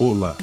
Olá!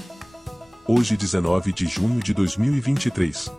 Hoje 19 de junho de 2023.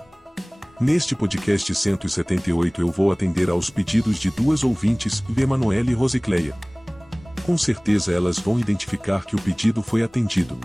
Neste podcast 178 eu vou atender aos pedidos de duas ouvintes, Emanuele e Rosicleia. Com certeza elas vão identificar que o pedido foi atendido.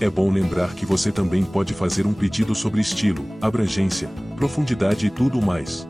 É bom lembrar que você também pode fazer um pedido sobre estilo, abrangência, profundidade e tudo mais.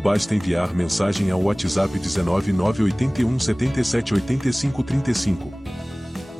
Basta enviar mensagem ao WhatsApp 19981 778535.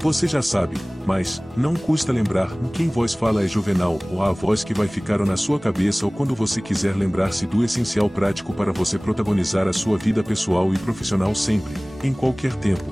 Você já sabe, mas, não custa lembrar, quem voz fala é Juvenal, ou a voz que vai ficar na sua cabeça ou quando você quiser lembrar-se do essencial prático para você protagonizar a sua vida pessoal e profissional sempre, em qualquer tempo.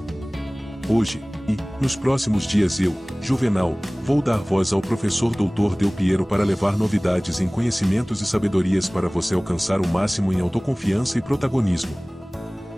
Hoje, e, nos próximos dias eu, Juvenal, vou dar voz ao professor Dr. Del Piero para levar novidades em conhecimentos e sabedorias para você alcançar o máximo em autoconfiança e protagonismo.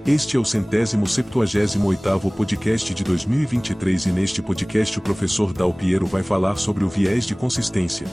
Este é o centésimo septuagésimo oitavo podcast de 2023 e neste podcast o professor Dal Piero vai falar sobre o viés de consistência.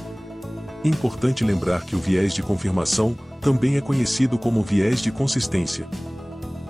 Importante lembrar que o viés de confirmação também é conhecido como viés de consistência.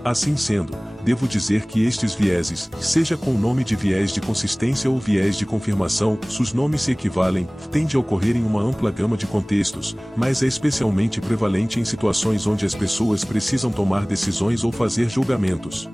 Assim sendo, devo dizer que estes vieses, seja com o nome de viés de consistência ou viés de confirmação, seus nomes se equivalem, tende a ocorrer em uma ampla gama de contextos, mas é especialmente prevalente em situações onde as pessoas precisam tomar decisões ou fazer julgamentos.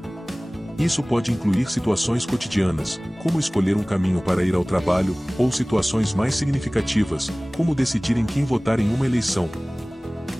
Isso pode incluir situações cotidianas, como escolher um caminho para ir ao trabalho, ou situações mais significativas, como decidir em quem votar em uma eleição.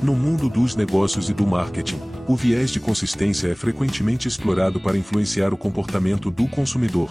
No mundo dos negócios e do marketing, o viés de consistência é frequentemente explorado para influenciar o comportamento do consumidor.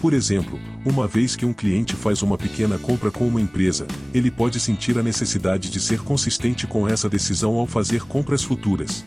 Por exemplo, uma vez que um cliente faz uma pequena compra com uma empresa, ele pode sentir a necessidade de ser consistente com essa decisão ao fazer compras futuras.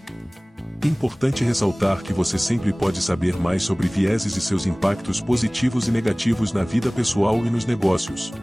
Importante ressaltar que você sempre pode saber mais sobre vieses e seus impactos positivos e negativos na vida pessoal e nos negócios.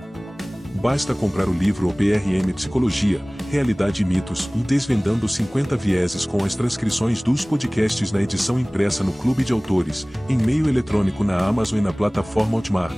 Basta comprar o livro OPRM Psicologia, Realidade e Mitos, e Desvendando 50 Vieses com as transcrições dos podcasts na edição impressa no Clube de Autores, em meio eletrônico na Amazon e na plataforma Hotmart.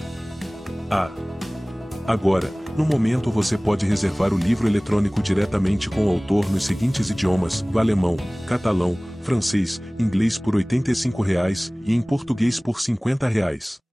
Ah! Agora, no momento você pode reservar o livro eletrônico diretamente com o autor nos seguintes idiomas, alemão, catalão, francês, inglês por R$ 85,00 e em português por R$ 50,00.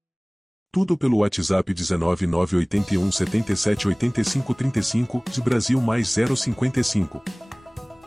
Tudo pelo WhatsApp 19981 77 85 35 de Brasil mais 055.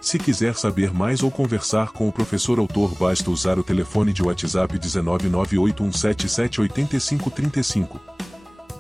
Se quiser saber mais ou conversar com o professor autor basta usar o telefone de WhatsApp 19981778535.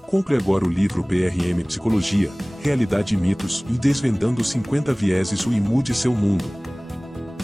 Compre agora o livro PRM Psicologia, Realidade e Mitos e Desvendando 50 Vieses e mude seu mundo.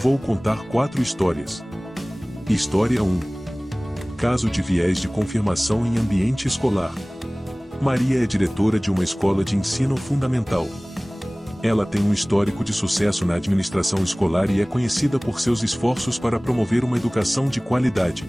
Vou contar quatro histórias. História 1 caso de viés de confirmação em ambiente escolar. Maria é diretora de uma escola de ensino fundamental. Ela tem um histórico de sucesso na administração escolar e é conhecida por seus esforços para promover uma educação de qualidade.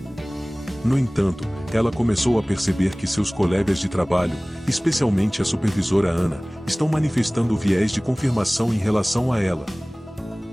No entanto, ela começou a perceber que seus colegas de trabalho, especialmente a supervisora Ana, estão manifestando viés de confirmação em relação a ela.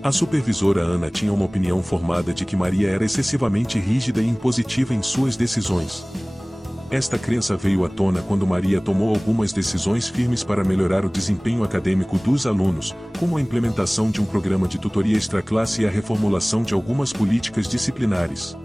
A supervisora Ana tinha uma opinião formada de que Maria era excessivamente rígida e impositiva em suas decisões. Esta crença veio à tona quando Maria tomou algumas decisões firmes para melhorar o desempenho acadêmico dos alunos, como a implementação de um programa de tutoria extraclasse e a reformulação de algumas políticas disciplinares.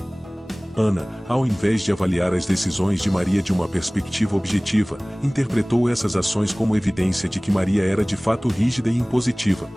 Ana, ao invés de avaliar as decisões de Maria de uma perspectiva objetiva, interpretou essas ações como evidência de que Maria era de fato rígida e impositiva.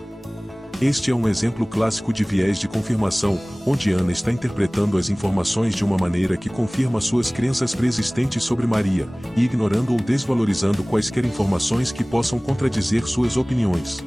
Este é um exemplo clássico de viés de confirmação, onde Ana está interpretando as informações de uma maneira que confirma suas crenças preexistentes sobre Maria, e ignorando ou desvalorizando quaisquer informações que possam contradizer suas opiniões.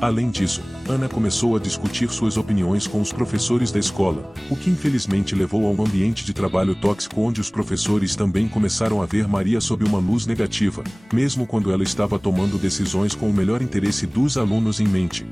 Além disso, Ana começou a discutir suas opiniões com os professores da escola, o que infelizmente levou a um ambiente de trabalho tóxico onde os professores também começaram a ver Maria sob uma luz negativa, mesmo quando ela estava tomando decisões com o melhor interesse dos alunos em mente.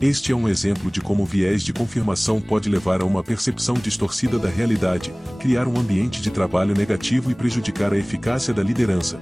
Este é um exemplo de como o viés de confirmação pode levar a uma percepção distorcida da realidade, criar um ambiente de trabalho negativo e prejudicar a eficácia da liderança.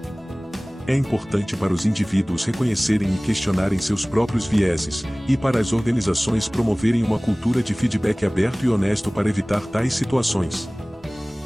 É importante para os indivíduos reconhecerem e questionarem seus próprios vieses, e para as organizações promoverem uma cultura de feedback aberto e honesto para evitar tais situações.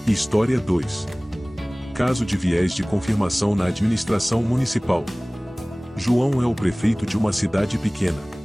História 2 Caso de viés de confirmação na administração municipal. João é o prefeito de uma cidade pequena.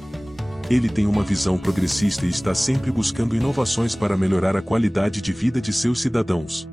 Ele tem uma visão progressista e está sempre buscando inovações para melhorar a qualidade de vida de seus cidadãos.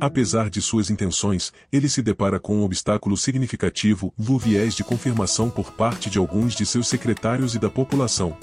Apesar de suas intenções, ele se depara com um obstáculo significativo, o viés de confirmação por parte de alguns de seus secretários e da população.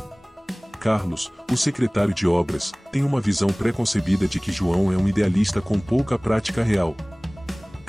Carlos, o secretário de obras, tem uma visão preconcebida de que João é um idealista com pouca prática real.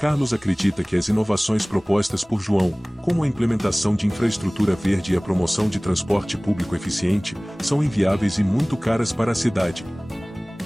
Carlos acredita que as inovações propostas por João, como a implementação de infraestrutura verde e a promoção de transporte público eficiente, são inviáveis e muito caras para a cidade.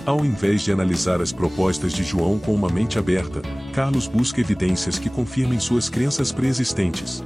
Ao invés de analisar as propostas de João com uma mente aberta, Carlos busca evidências que confirmem suas crenças preexistentes.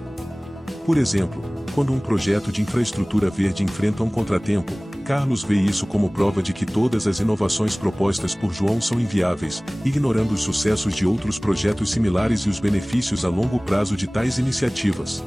Por exemplo, quando um projeto de infraestrutura verde enfrenta um contratempo, Carlos vê isso como prova de que todas as inovações propostas por João são inviáveis, ignorando os sucessos de outros projetos similares e os benefícios a longo prazo de tais iniciativas.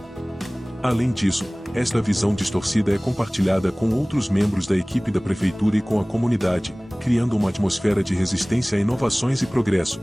Além disso, esta visão distorcida é compartilhada com outros membros da equipe da prefeitura e com a comunidade, criando uma atmosfera de resistência a inovações e progresso.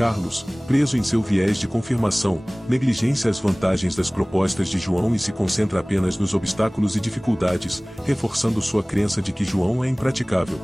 Carlos, preso em seu viés de confirmação, negligencia as vantagens das propostas de João e se concentra apenas nos obstáculos e dificuldades, reforçando sua crença de que João é impraticável.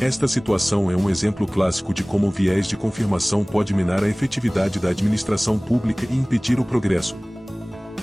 Esta situação é um exemplo clássico de como o viés de confirmação pode minar a efetividade da administração pública e impedir o progresso.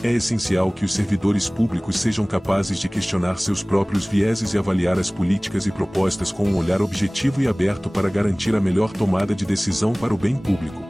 É essencial que os servidores públicos sejam capazes de questionar seus próprios vieses e avaliar as políticas e propostas com um olhar objetivo e aberto para garantir a melhor tomada de decisão para o bem público.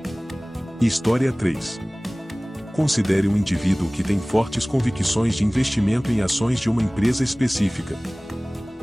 História 3 Considere um indivíduo que tem fortes convicções de investimento em ações de uma empresa específica.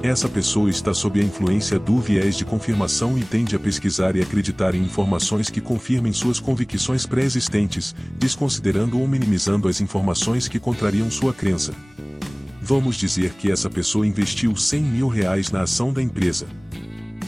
Essa pessoa está sob a influência do viés de confirmação e tende a pesquisar e acreditar em informações que confirmem suas convicções pré-existentes, desconsiderando ou minimizando as informações que contrariam sua crença. Vamos dizer que essa pessoa investiu 100 mil reais na ação da empresa.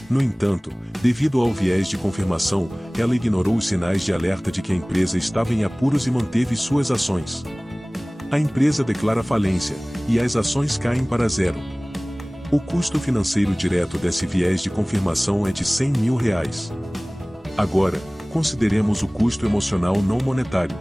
No entanto, devido ao viés de confirmação, ela ignorou os sinais de alerta de que a empresa estava em apuros e manteve suas ações. A empresa declara falência, e as ações caem para zero. O custo financeiro direto desse viés de confirmação é de 100 mil reais. Agora, consideremos o custo emocional não monetário.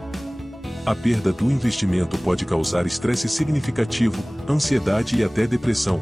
A perda do investimento pode causar estresse significativo, ansiedade e até depressão.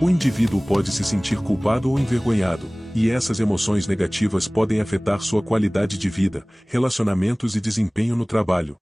O indivíduo pode se sentir culpado ou envergonhado, e essas emoções negativas podem afetar sua qualidade de vida, relacionamentos e desempenho no trabalho.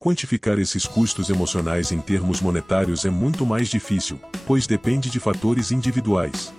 Quantificar esses custos emocionais em termos monetários é muito mais difícil, pois depende de fatores individuais.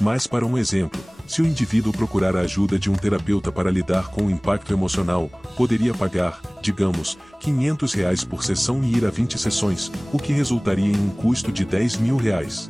Mas para um exemplo, se o indivíduo procurar a ajuda de um terapeuta para lidar com o impacto emocional, poderia pagar, digamos, 500 reais por sessão e ir a 20 sessões, o que resultaria em um custo de 10 mil reais.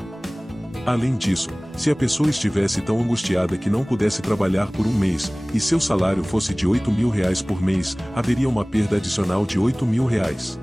Além disso, se a pessoa estivesse tão angustiada que não pudesse trabalhar por um mês, e seu salário fosse de 8 mil reais por mês, haveria uma perda adicional de 8 mil reais.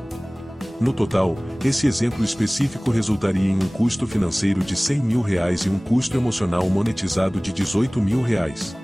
No total, esse exemplo específico resultaria em um custo financeiro de 100 mil reais e um custo emocional monetizado de 18 mil reais.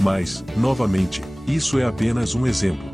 Mas, novamente, isso é apenas um exemplo.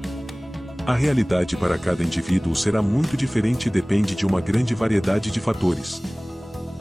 A realidade para cada indivíduo será muito diferente e depende de uma grande variedade de fatores.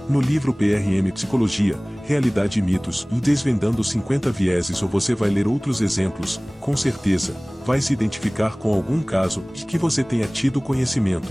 No livro PRM Psicologia, Realidade e Mitos, Desvendando 50 Vieses ou você vai ler outros exemplos, com certeza, vai se identificar com algum caso que você tenha tido conhecimento.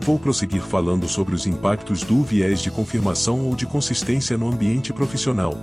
Vou prosseguir falando sobre os impactos do viés de confirmação ou de consistência no ambiente profissional.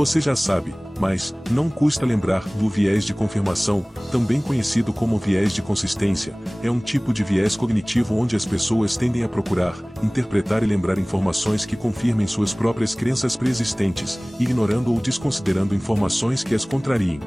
Você já sabe, mas não custa lembrar do viés de confirmação, também conhecido como viés de consistência, é um tipo de viés cognitivo onde as pessoas tendem a procurar, interpretar e lembrar informações que confirmem suas próprias crenças preexistentes, ignorando ou desconsiderando informações que as contrariem.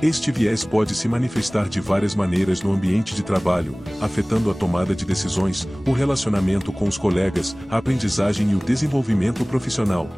Este viés pode se manifestar de várias maneiras no ambiente de trabalho, afetando a tomada de decisões, o relacionamento com os colegas, a aprendizagem e o desenvolvimento profissional.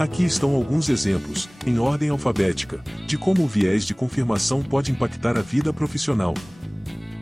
Aqui estão alguns exemplos, em ordem alfabética, de como o viés de confirmação pode impactar a vida profissional.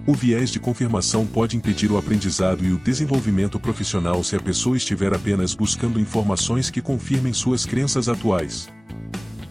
O viés de confirmação pode impedir o aprendizado e o desenvolvimento profissional se a pessoa estiver apenas buscando informações que confirmem suas crenças atuais.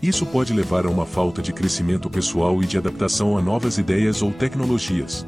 Isso pode levar a uma falta de crescimento pessoal e de adaptação a novas ideias ou tecnologias.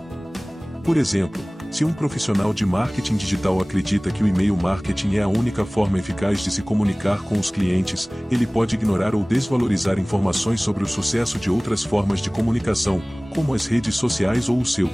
Por exemplo, se um profissional de marketing digital acredita que o e-mail marketing é a única forma eficaz de se comunicar com os clientes, ele pode ignorar ou desvalorizar informações sobre o sucesso de outras formas de comunicação, como as redes sociais ou o seu.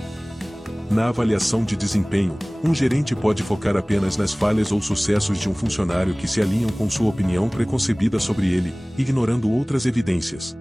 Na avaliação de desempenho, um gerente pode focar apenas nas falhas ou sucessos de um funcionário que se alinham com sua opinião preconcebida sobre ele, ignorando outras evidências.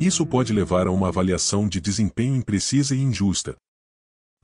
Isso pode levar a uma avaliação de desempenho imprecisa e injusta.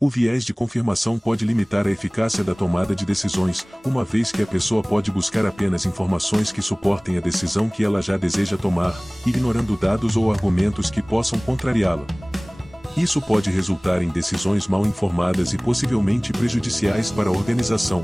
O viés de confirmação pode limitar a eficácia da tomada de decisões, uma vez que a pessoa pode buscar apenas informações que suportem a decisão que ela já deseja tomar, ignorando dados ou argumentos que possam contrariá-la. Isso pode resultar em decisões mal informadas e possivelmente prejudiciais para a organização.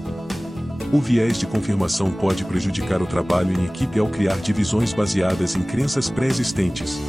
O viés de confirmação pode prejudicar o trabalho em equipe ao criar divisões baseadas em crenças pré-existentes.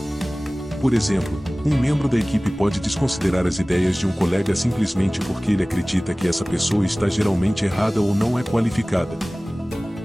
Por exemplo, um membro da equipe pode desconsiderar as ideias de um colega simplesmente porque ele acredita que essa pessoa está geralmente errada ou não é qualificada.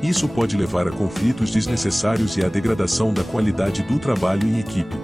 Isso pode levar a conflitos desnecessários e à degradação da qualidade do trabalho em equipe.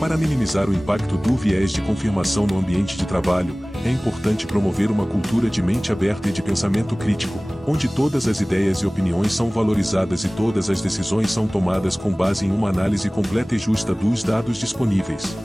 Para minimizar o impacto do viés de confirmação no ambiente de trabalho, é importante promover uma cultura de mente aberta e de pensamento crítico, onde todas as ideias e opiniões são valorizadas e todas as decisões são tomadas com base em uma análise completa e justa dos dados disponíveis.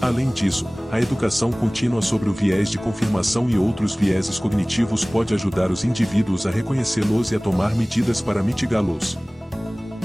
Além disso, a educação contínua sobre o viés de confirmação e outros vieses cognitivos pode ajudar os indivíduos a reconhecê-los e a tomar medidas para mitigá-los.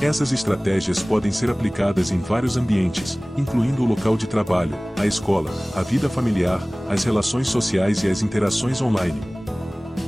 Essas estratégias podem ser aplicadas em vários ambientes, incluindo o local de trabalho, a escola, a vida familiar, as relações sociais e as interações online.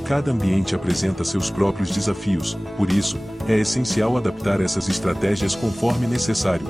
Cada ambiente apresenta seus próprios desafios, por isso, é essencial adaptar essas estratégias conforme necessário.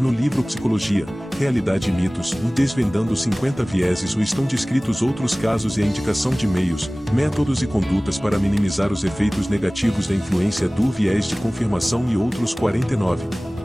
No livro Psicologia, Realidade e Mitos, Desvendando 50 Vieses estão descritos outros casos e a indicação de meios, métodos e condutas para minimizar os efeitos negativos da influência do viés de confirmação e outros 49.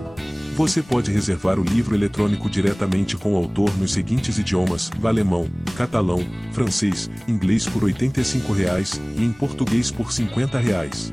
Você pode reservar o livro eletrônico diretamente com o autor nos seguintes idiomas: alemão, catalão, francês, inglês por 85 reais, e em português por 50 reais.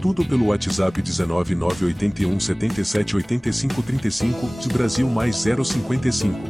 Tudo pelo WhatsApp 19981 77 85 35 de Brasil mais 055.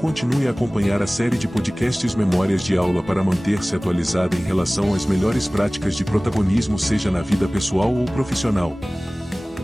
Continue a acompanhar a série de podcasts Memórias de Aula para manter-se atualizado em relação às melhores práticas de protagonismo, seja na vida pessoal ou profissional.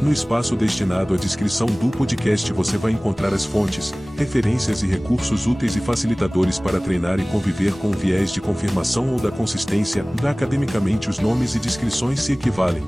No espaço destinado à descrição do podcast você vai encontrar as fontes, referências e recursos úteis e facilitadores para treinar e conviver com o viés de confirmação ou da consistência, da academicamente os nomes e descrições se equivalem.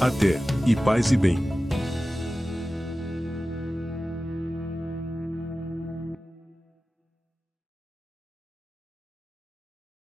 Até, e paz e bem.